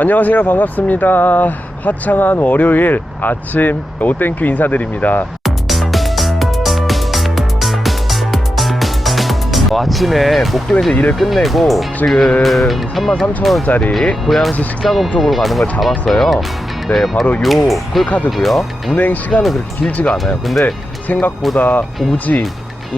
안녕하세요. 반갑습니다. 화창한 월요일 아침 오땡큐 인사드립니다. 어, 아침에 목동에서 일을 끝내고 지금 33,000원짜리 고양시 식사동 쪽으로 가는 걸 잡았어요. 네, 바로 요 콜카드고요. 운행 시간은 그렇게 길지가 않아요. 근데 생각보다 오지인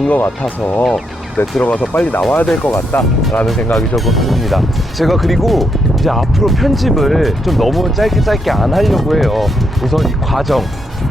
것 같아서 네, 들어가서 빨리 나와야 될 것 같다라는 생각이 조금 듭니다. 제가 그리고 이제 앞으로 편집을 좀 너무 짧게 짧게 안 하려고 해요. 우선 이 과정,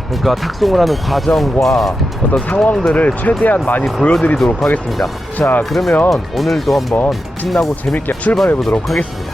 그러니까 탁송을 하는 과정과 어떤 상황들을 최대한 많이 보여드리도록 하겠습니다. 자, 그러면 오늘도 한번 신나고 재밌게 출발해 보도록 하겠습니다.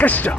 가시죠!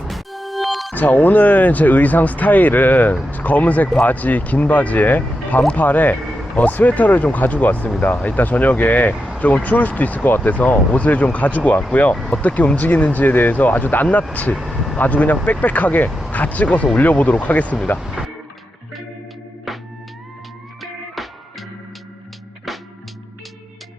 자, 오늘 제 의상 스타일은 검은색 바지, 긴 바지에 반팔에 어, 스웨터를 좀 가지고 왔습니다. 이따 저녁에 조금 추울 수도 있을 것 같아서 옷을 좀 가지고 왔고요. 어떻게 움직이는지에 대해서 아주 낱낱이, 아주 그냥 빽빽하게 다 찍어서 올려보도록 하겠습니다.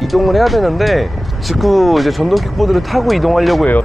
이동을 해야 되는데 직구 이제 전동 킥보드를 타고 이동하려고 해요.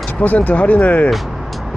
10% 할인을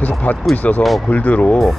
계속 받고 있어서 골드로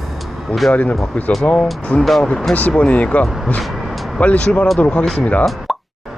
5대 할인을 받고 있어서 분당 180원이니까 빨리 출발하도록 하겠습니다.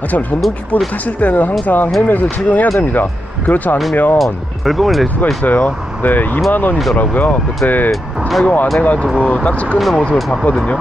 아 참 전동 킥보드 타실 때는 항상 헬멧을 착용해야 됩니다. 그렇지 않으면 벌금을 낼 수가 있어요. 네, 2만 원이더라고요. 그때 착용 안 해가지고 딱지 끊는 모습을 봤거든요.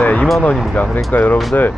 네, 2만 원입니다. 그러니까 여러분들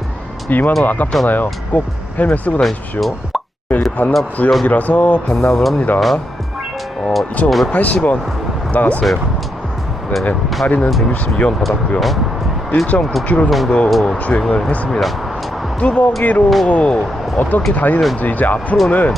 이 2만 원 아깝잖아요. 꼭 헬멧 쓰고 다니십시오. 여기 반납 구역이라서 반납을 합니다. 어, 2,580원 나갔어요. 네, 할인은 162원 받았고요. 1.9km 정도 주행을 했습니다. 뚜벅이로 어떻게 다니는지 이제 앞으로는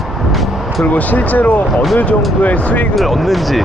그리고 실제로 어느 정도의 수익을 얻는지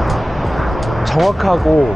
정확하고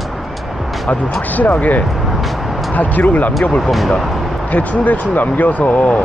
아주 확실하게 다 기록을 남겨볼 겁니다. 대충대충 남겨서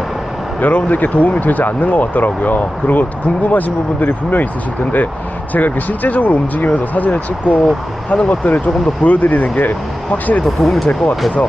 여러분들께 도움이 되지 않는 것 같더라고요. 그리고 궁금하신 부분들이 분명히 있으실 텐데 제가 이렇게 실제적으로 움직이면서 사진을 찍고 하는 것들을 조금 더 보여드리는 게 확실히 더 도움이 될 것 같아서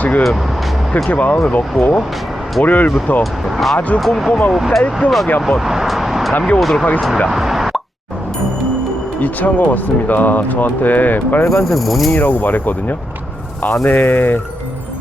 지금 그렇게 마음을 먹고 월요일부터 아주 꼼꼼하고 깔끔하게 한번 남겨보도록 하겠습니다. 이 차인 것 같습니다. 저한테 빨간색 모닝이라고 말했거든요. 안에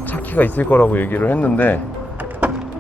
차키가 있을 거라고 얘기를 했는데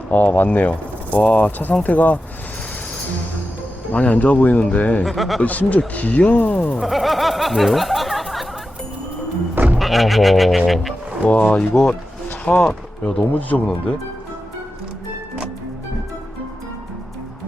아 맞네요. 와 차 상태가 많이 안 좋아 보이는데. 어, 심지어 기아네요? 어허. 와 이거 차 야, 너무 지저분한데?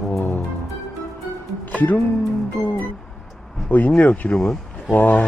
와. 기름도 어 있네요 기름은. 와.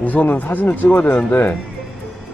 우선은 사진을 찍어야 되는데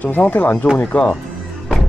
좀 상태가 안 좋으니까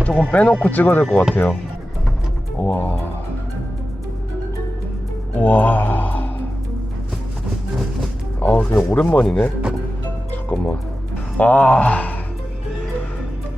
조금 빼놓고 찍어야 될 것 같아요. 와. 와. 아, 그냥 오랜만이네. 잠깐만. 아.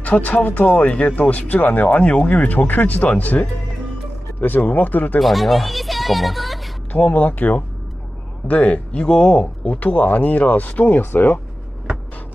첫 차부터 이게 또 쉽지가 않네요. 아니, 여기 왜 적혀 있지도 않지? 내 지금 음악 들을 때가 아니야. 잠깐만. 통화 한번 할게요. 네, 이거 오토가 아니라 수동이었어요?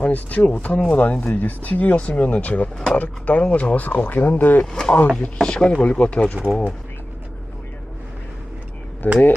아니 스틱을 못하는 건 아닌데 이게 스틱이었으면은 제가 다른, 다른 걸 잡았을 것 같긴 한데 아 이게 시간이 걸릴 것 같아가지고 네.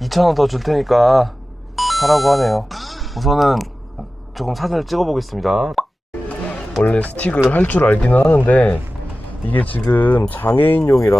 2,000원 더 줄 테니까 하라고 하네요. 우선은 조금 사진을 찍어 보겠습니다. 원래 스틱을 할 줄 알기는 하는데 이게 지금 장애인용이라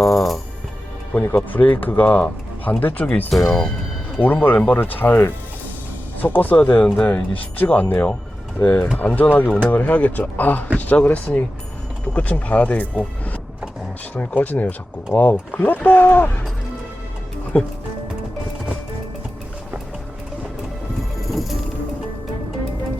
보니까 브레이크가 반대쪽에 있어요. 오른발 왼발을 잘 섞었어야 되는데 이게 쉽지가 않네요 네, 안전하게 운행을 해야겠죠. 아, 시작을 했으니 또 끝은 봐야 되겠고. 어, 시동이 꺼지네요, 자꾸. 와우, 났다!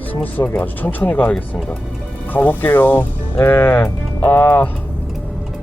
스무스하게 아주 천천히 가야겠습니다. 가볼게요. 예. 아,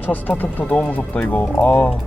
첫 스타트부터 너무 무섭다, 이거. 아,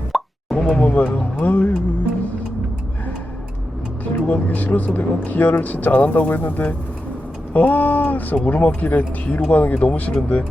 어머머머, 아유. 뒤로 가는 게 싫어서 내가 기아를 진짜 안 한다고 했는데 아 진짜 오르막길에 뒤로 가는 게 너무 싫은데.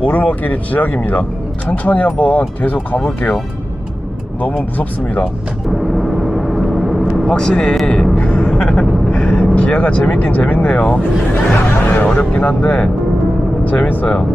오르막길이 쥐약입니다. 천천히 한번 계속 가볼게요. 너무 무섭습니다. 확실히 기아가 재밌긴 재밌네요. 네, 어렵긴 한데 재밌어요.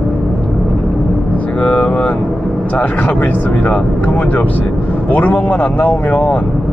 지금 지금은 잘 가고 있습니다. 큰 문제 없이. 오르막만 안 나오면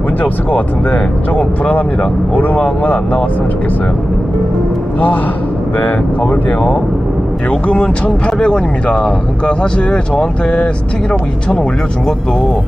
문제 없을 것 같은데 조금 불안합니다. 오르막만 안 나왔으면 좋겠어요. 아, 네, 가볼게요. 요금은 1,800원입니다. 그러니까 사실 저한테 스틱이라고 2,000원 올려준 것도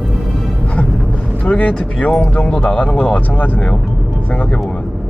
톨게이트 비용 정도 나가는 거나 마찬가지네요. 생각해보면.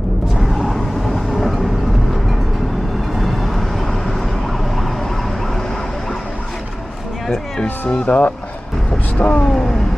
네, 여기 있습니다. 갑시다.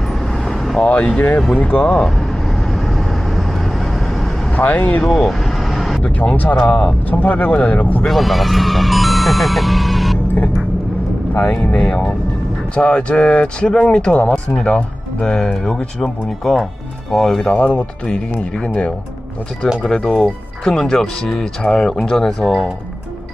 아, 이게 보니까 다행히도 또 경차라 1,800원이 아니라 900원 나갔습니다. 다행이네요. 자, 이제 700m 남았습니다. 네, 여기 주변 보니까 와, 여기 나가는 것도 또 일이긴 일이겠네요. 어쨌든 그래도 큰 문제 없이 잘 운전해서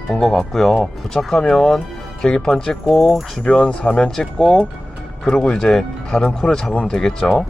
온 것 같고요. 도착하면 계기판 찍고 주변 사면 찍고 그리고 이제 다른 콜을 잡으면 되겠죠.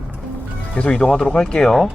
계속 이동하도록 할게요.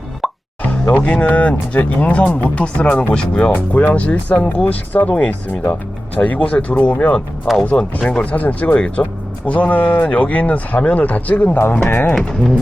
여기는 이제 인선 모토스라는 곳이고요. 고양시 일산구 식사동에 있습니다. 자, 이곳에 들어오면 아, 우선 주행거리 사진을 찍어야겠죠? 우선은 여기 있는 사면을 다 찍은 다음에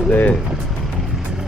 네.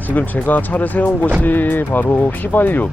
지금 제가 차를 세운 곳이 바로 휘발유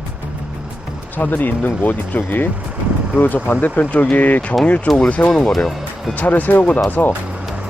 차들이 있는 곳 이쪽이 그리고 저 반대편 쪽이 경유 쪽을 세우는 거래요. 그 차를 세우고 나서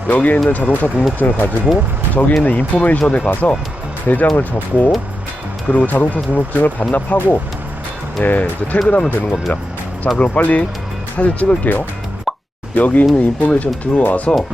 여기에 있는 자동차 등록증을 가지고 저기 있는 인포메이션에 가서 대장을 적고 그리고 자동차 등록증을 반납하고 예 이제 퇴근하면 되는 겁니다. 자 그럼 빨리 사진 찍을게요. 여기 있는 인포메이션 들어와서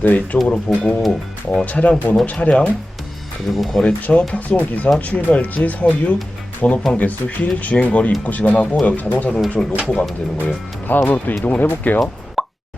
네 이쪽으로 보고 어, 차량 번호 차량 그리고 거래처 탁송 기사 출발지 서류 번호판 개수 휠 주행거리 입고 시간하고 여기 자동차 등록증을 놓고 가면 되는 거예요. 다음으로 또 이동을 해볼게요.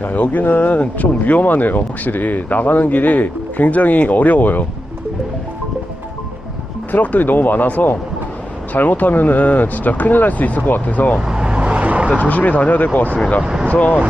야 여기는 좀 위험하네요 확실히. 나가는 길이 굉장히 어려워요. 트럭들이 너무 많아서 잘못하면은 진짜 큰일 날 수 있을 것 같아서 일단 조심히 다녀야 될 것 같습니다. 우선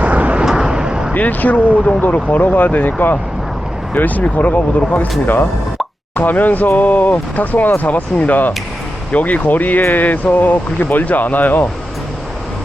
1km 정도를 걸어가야 되니까 열심히 걸어가 보도록 하겠습니다. 가면서 탁송 하나 잡았습니다. 여기 거리에서 그렇게 멀지 않아요.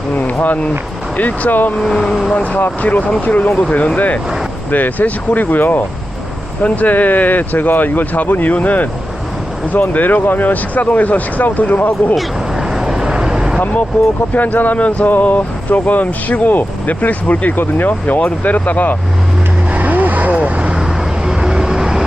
음, 한 1.4km, 3km 정도 되는데, 네, 3시 콜이고요. 현재 제가 이걸 잡은 이유는 우선 내려가면 식사동에서 식사부터 좀 하고, 밥 먹고 커피 한잔 하면서 조금 쉬고 넷플릭스 볼 게 있거든요. 영화 좀 때렸다가.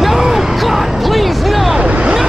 No! God, please, no! No!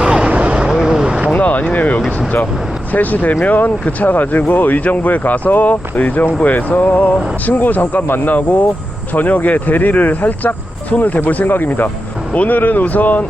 어휴, 장난 아니네요, 여기 진짜. 3시 되면 그 차 가지고 의정부에 가서 의정부에서 친구 잠깐 만나고 저녁에 대리를 살짝 손을 대볼 생각입니다. 오늘은 우선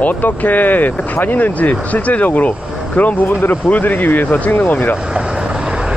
어떻게 다니는지 실제적으로 그런 부분들을 보여드리기 위해서 찍는 겁니다.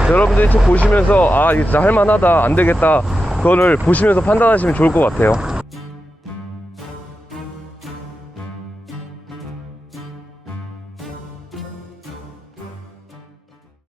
여러분들이 쭉 보시면서 아, 이거 진짜 할만하다, 안 되겠다. 그거를 보시면서 판단하시면 좋을 것 같아요.